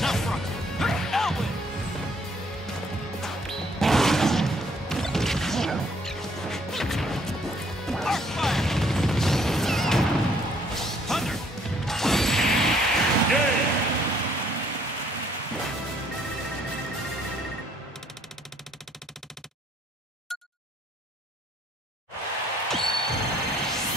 Now front.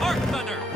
Arc Thunder!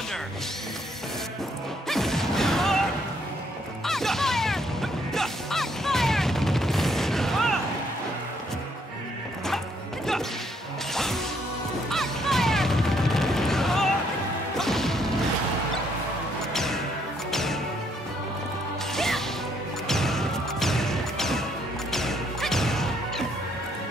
L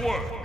work!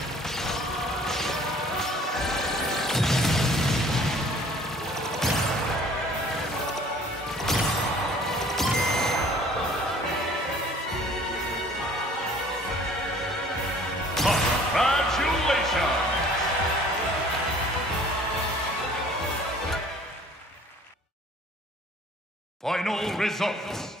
Results.